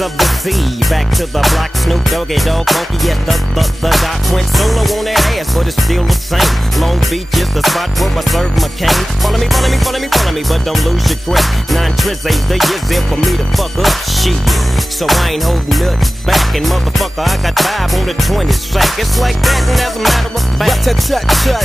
MC. Back to the block, Snoop Doggy Dogg, funky yes, the, the, the D.O.C. went solo on that ass, but it's still the same. Long Beach is the spot where I serve my cane. Follow me, follow me, follow me, follow me, but don't lose your grip. Nine tris ain't the years there for me to fuck up shit. So I ain't holding nothing back, and motherfucker, I got five on the 20 sack. It's like that, and as a matter of fact,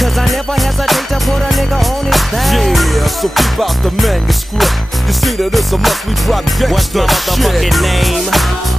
cause I never hesitate to put a nigga on his back. Yeah, so keep out the manuscript. You see that it's a must we drop gangsta What's my motherfucking shit. name?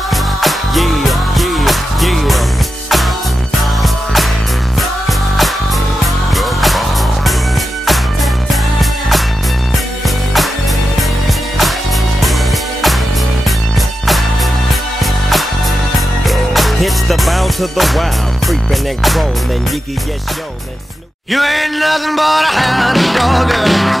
The bow to the wild, creeping and crawling, Yiggy yes yo, and Snoop. You ain't nothing but a hound dog,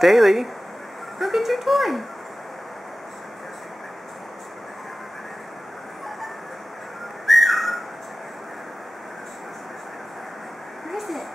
Staley. Go get your toy. Where is it?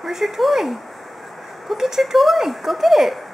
Where's your toy? Go get your toy. Go get it.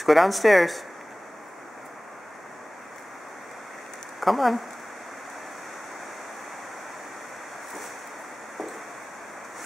Let's go downstairs. Come on.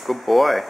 Good boy.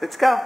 Let's go.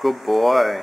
Good boy.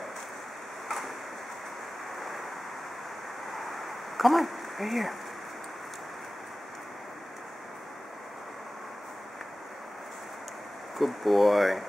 Come on, right here. Good boy.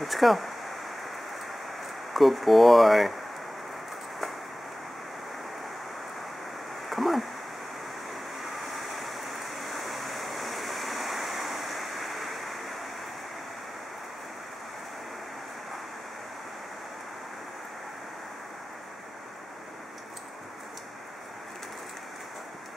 Let's go. Good boy.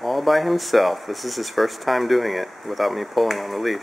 All by himself. This is his first time doing it without me pulling on the leash.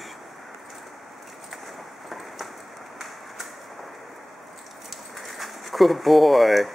Good boy.